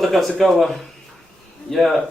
Така цікава. Я,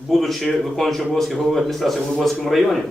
будучи виконуючим обов'язки голови адміністрації в Глибоцькому районі,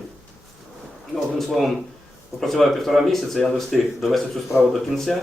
ну, одним словом, попрацював півтора місяця, я не встиг довести цю справу до кінця.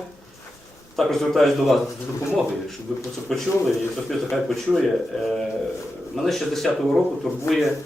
Також звертаюся до вас з допомогою, щоб ви про це почули, і хтось хай почує. Е, Мене ще з 10-го року турбує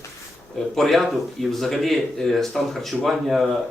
е, порядок і взагалі е, стан харчування,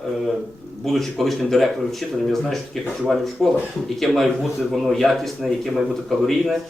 будучи колишнім директором вчителем, я знаю, що таке харчування в школах, яке має бути воно якісне, яке має бути калорійне,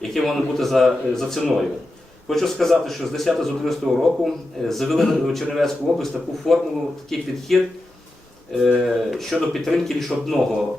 яке має бути за, е, за ціною. Хочу сказати, що з 10 з 11 року е, завели в Чернівецьку область таку формулу, такий підхід е, щодо підтримки лише одного.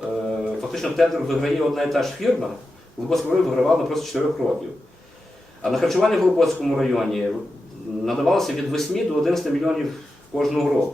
Фактично тендер виграє одна і та ж фірма, в Глибоцькому районі вигравала просто 4 років. А на харчування в Глибоцькому районі надавалося від 8 до 11 мільйонів кожного року.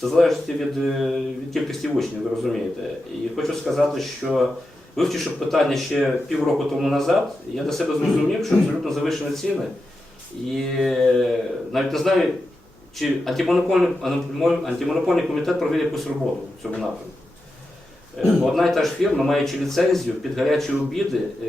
Це залежить від, від кількості учнів, ви розумієте. І хочу сказати, що вивчивши питання ще півроку тому назад, я для себе зрозумів, що абсолютно завищені ціни. І навіть не знаю, чи антимонопольний, антимонопольний комітет провів якусь роботу в цьому напрямку. Е, Одна і та ж фірма, маючи ліцензію під гарячі обіди, е,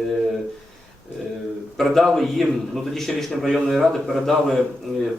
е, передали їм, ну тоді ще рішенням районної ради передали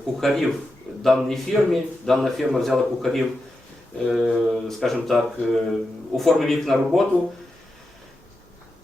кухарів даній фірмі. Дана фірма взяла кухарів, скажімо так, оформив їх на роботу.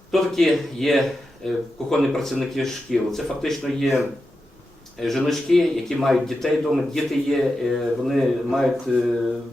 Хто такі є е, кухонні працівники шкіл? Це фактично є е, жіночки, які мають дітей вдома. Діти є, е, вони мають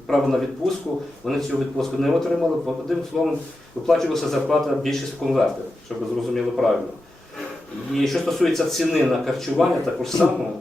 право на відпустку, вони цю відпустку не отримали. Бо, Одним словом, виплачувалася зарплата більшість конвертів, щоб ви зрозуміли правильно. І що стосується ціни на харчування, також само,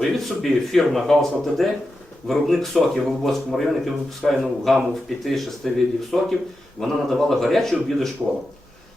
уявіть собі, фірма Гаус ЛТД, виробник соків в Володському районі, який випускає ну, гаму в 5-6 видів соків, вона надавала гарячі обіди школам.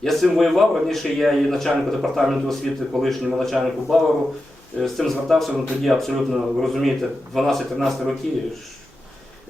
Я з цим воював. Раніше я і начальнику департаменту освіти, колишньому начальнику Бавару, е, з цим звертався, ну тоді абсолютно, розумієте, 12-13 років,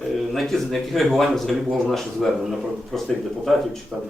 е, на які, на які реагування взагалі було наше звернення на простих депутатів чи там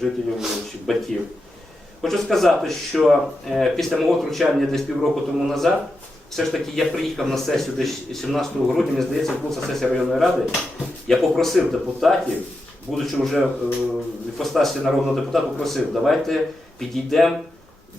жителів чи батьків. Хочу сказати, що е, після мого втручання десь півроку тому назад, все ж таки я приїхав на сесію десь 17 грудня, мені здається, відбулася сесія районної ради. Я попросив депутатів, будучи вже е, в іпостасі народного депутата, попросив, давайте підійдемо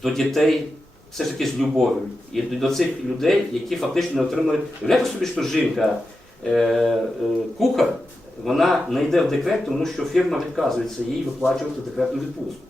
до дітей все ж таки з любов'ю. І до цих людей, які фактично не отримують. Уявляєте собі, що жінка, е, е, кухар, вона не йде в декрет, тому що фірма відказується їй виплачувати декретну відпустку.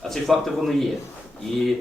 А ці факти вони є. І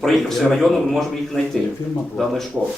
проїхавши районом, ми можемо їх знайти. В даної школи.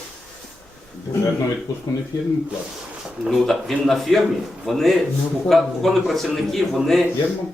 Бюджетну відпустку не фірмі платить. Ну так він на фірмі, вони кухонні працівники, вони, бюджетну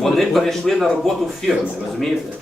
вони перейшли на роботу в фірмі, розумієте?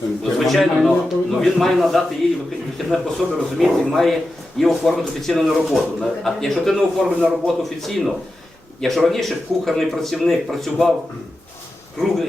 там Ну, звичайно, має ну, ну, він має надати їй вихідне пособі, розумієте, і має її оформити офіційно на роботу. А якщо ти не оформив на роботу офіційно, якщо раніше кухарний працівник працював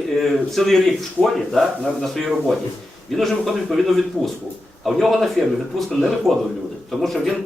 е, цілий рік в школі да, на, на своїй роботі, він вже виходив відповідну відпустку. А в нього на фірмі відпустку не виходили люди, тому що він е,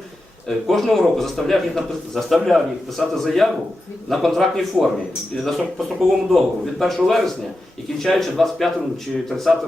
кожного року заставляв їх заставляв їх писати заяву на контрактній формі срок- по строковому договору від 1 вересня і кінчаючи 25 чи 30 е,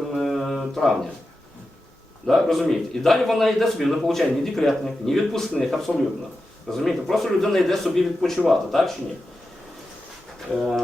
травня. Да, розумієте? І далі вона йде собі, не отримує ні декретних, ні відпускних, абсолютно. Розумієте? Просто людина йде собі відпочивати, так чи ні? Е,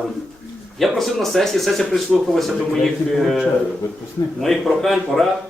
я просив на сесії, сесія прислухалася до моїх, е, моїх прохань, порад.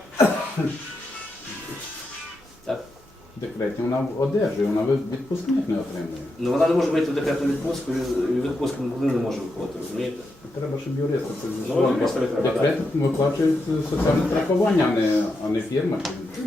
Декретні вона одержує, вона від- відпускник не отримує. Ну вона не може вийти в декретну відпустку, і відпустку вони не може виходити, розумієте? Треба, щоб юристи це Ну, юристи треба, Декрет виплачують соціальне страхування, а не, а не фірма.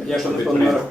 Якщо не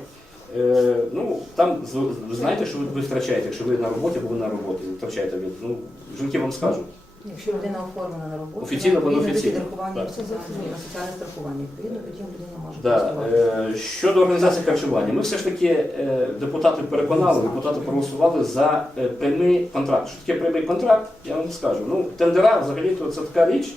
е, ну там з- ви знаєте, що ви, втрачаєте, якщо ви на роботі, або ви на роботі втрачаєте від. Ну, жінки вам скажуть. Якщо людина оформлена на роботу, Офіційно, відповідно до офіційно. підрахування Так. соціальне- страхування, відповідно, тоді людина може Да. користуватися. Е, щодо організації харчування, ми все ж таки е, депутати переконали, депутати проголосували за е, прямий контракт. Що таке прямий контракт? Я вам скажу. Ну, тендера взагалі то це така річ,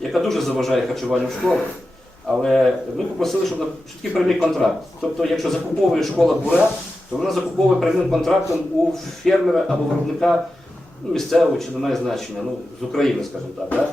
яка дуже заважає харчуванню в школах. Але ми попросили, щоб на що таке прямий контракт. Тобто, якщо закуповує школа бурят, то вона закуповує прямим контрактом у фермера або виробника місцевого чи не має значення, ну, з України, скажімо так. Да?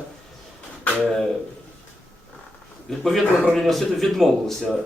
Е, Відповідно, управління освіти відмовилося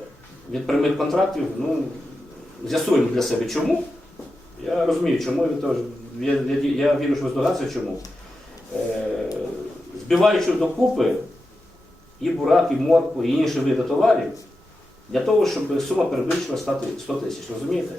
від прямих контрактів. Ну, з'ясуємо для себе чому. Я розумію, чому. Я, я, я вірю, що ви здогадуєтеся, чому. Е, збиваючи докупи і бурак, і моркву, і інші види товарів, для того, щоб сума перевищила стати 100 тисяч. Розумієте?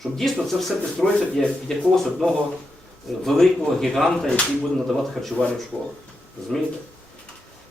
Щоб дійсно це все підстроїться для якогось одного великого гіганта, який буде надавати харчування в школах. Розумієте?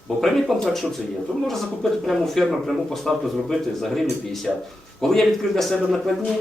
Бо прямий контракт, що це є? То може закупити прямо фермер, пряму поставку зробити за гривню 50. Коли я відкрив для себе накладні,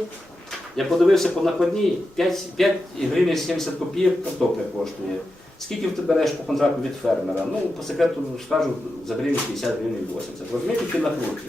я подивився по накладні 5, 5 гривень 70 копійок картопля коштує. Скільки ти береш по контракту від фермера? Ну, по секрету скажу, за гривень 50 гривень 80. Розумієте, ті накрутки.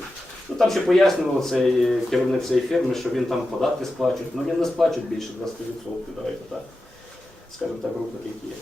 Ну там ще пояснював цей керівник цієї фірми, що він там податки сплачує. Ну він не сплачує більше 20%, давайте так. Скажімо так, грубо як є.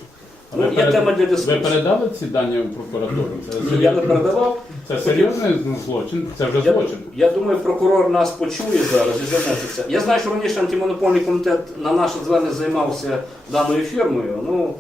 Ну, є перед- тема для Ви передали ці дані в прокуратуру? Це, Ну, Я не передавав. це серйозний злочин? Це вже Я, злочин. я думаю, прокурор нас почує зараз і займається. Я знаю, що раніше антимонопольний комітет на наше звернення займався даною фірмою. Ну,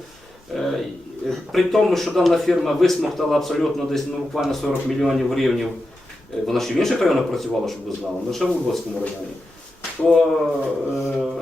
е, при тому, що дана фірма висмоктала абсолютно десь ну, буквально 40 мільйонів гривнів, е, вона ще в інших районах працювала, щоб ви знали, лише в Львовському районі. То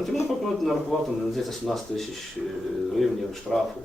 комітет нарахував там, здається, 17 тисяч е, гривень штрафу.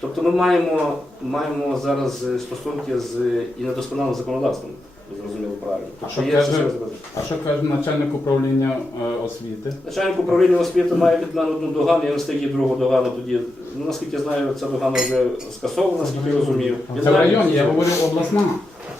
Тобто ми маємо, маємо зараз стосунки з і недосконалим законодавством, ви зрозуміли правильно. А Тобто що є каже-. А що каже начальник управління е, освіти? Начальник управління освіти має від мене одну догану, я не встиг її другу догану тоді. Ну, наскільки я знаю, ця догана вже скасована, наскільки я розумію. Це в районі, я говорю обласна.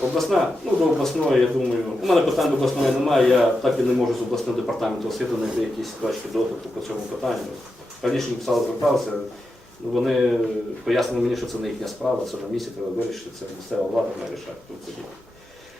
Обласна, ну до обласної, я думаю. У мене питань до обласної немає, я так і не можу з обласним департаментом освіти знайти якісь точки дотику по цьому питанню. Раніше написали, зверталися, ну, вони пояснили мені, що це не їхня справа, це на місці треба вирішити, це місцева влада має рішати.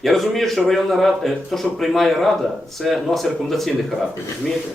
Я розумію, що районна рада, те, що приймає рада, це носить рекомендаційний характер, розумієте?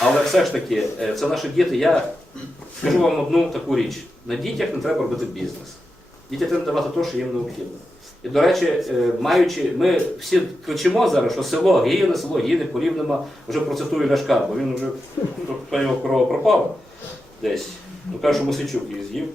Але все ж таки, е, це наші діти. Я скажу вам одну таку річ: на дітях не треба робити бізнес. Дітям треба давати те, що їм необхідно. І, до речі, е, маючи, ми всі кричимо зараз, що село гине, село гине, корів нема. Вже процитую Ляшка, бо він вже то його корова пропала десь. Ну, каже, що Мосичук її з'їв.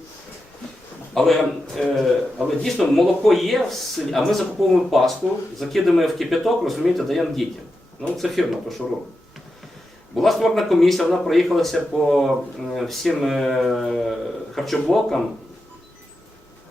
Але, е, але дійсно молоко є в селі, а ми закуповуємо паску, закидаємо в кипяток, розумієте, даємо дітям. Ну, це фірма, то що робить. Була створена комісія, вона проїхалася по е, всім харчоблокам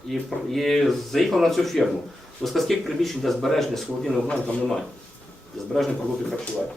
і, і заїхала на цю фірму. Доскільки приміщень для збереження холодильного обладнання там немає. Для збереження продуктів харчування.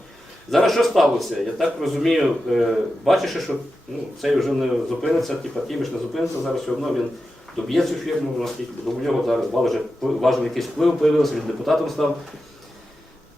Зараз що сталося? Я так розумію, е, бачиш, що ну, цей вже не зупиниться, типа Тіміш не зупиниться, зараз все одно він доб'є цю фірму, наскільки до нього зараз важив якийсь вплив появився, він депутатом став.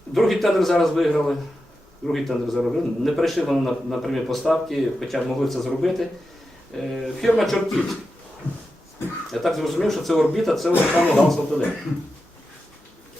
Другий тендер зараз виграли. Другий тендер зараз виграли. Не прийшли вони на, на прямі поставки, хоча могли це зробити. Е, фірма Чортківська. Я так зрозумів, що це орбіта, це Олександр Галс ЛТД.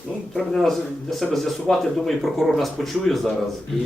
Ну, треба для, для себе з'ясувати, думаю, прокурор нас почує зараз. І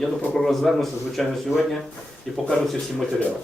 я до прокурора звернуся, звичайно, сьогодні і покажу ці всі матеріали.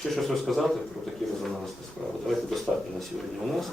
Ще щось розказати про такі резонансні справи. Давайте достатньо на сьогодні у нас.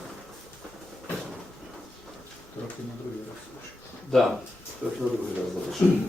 Трохи на другий раз. Да, трохи на другий раз залишили.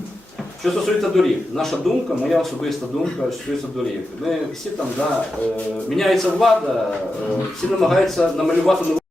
Що стосується доріг, наша думка, моя особиста думка, що стосується доріг. Ми всі там, да, е, міняється влада, е, всі намагаються намалювати нову